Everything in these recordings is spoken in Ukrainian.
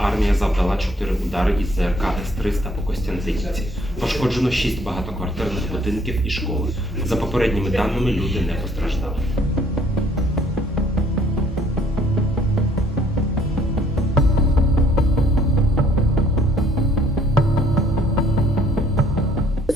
армія завдала чотири удари із ЗРК С-300 по Костянтинівці. Пошкоджено шість багатоквартирних будинків і школи. За попередніми даними, люди не постраждали.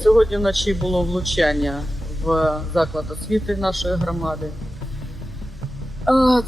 Сьогодні вночі було влучання в заклад освіти нашої громади.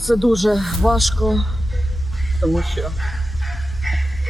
Це дуже важко, тому що,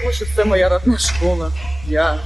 тому що це моя родна школа. Я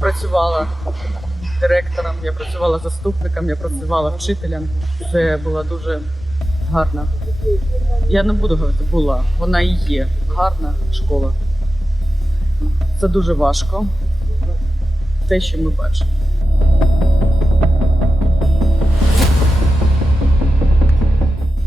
працювала директором, я працювала заступником, я працювала вчителем. Це була дуже гарна. Я не буду говорити, була, вона і є гарна школа. Це дуже важко. Те, що ми бачимо.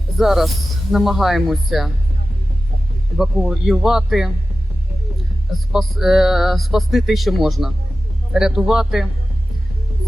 Зараз намагаємося евакуювати, спас, е, спасти те, що можна, рятувати.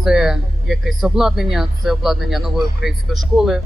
Це якесь обладнання, це обладнання нової української школи,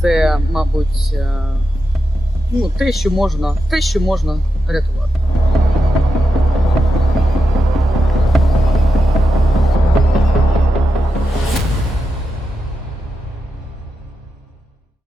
це, мабуть, е, ну, те, що можна, те, що можна рятувати.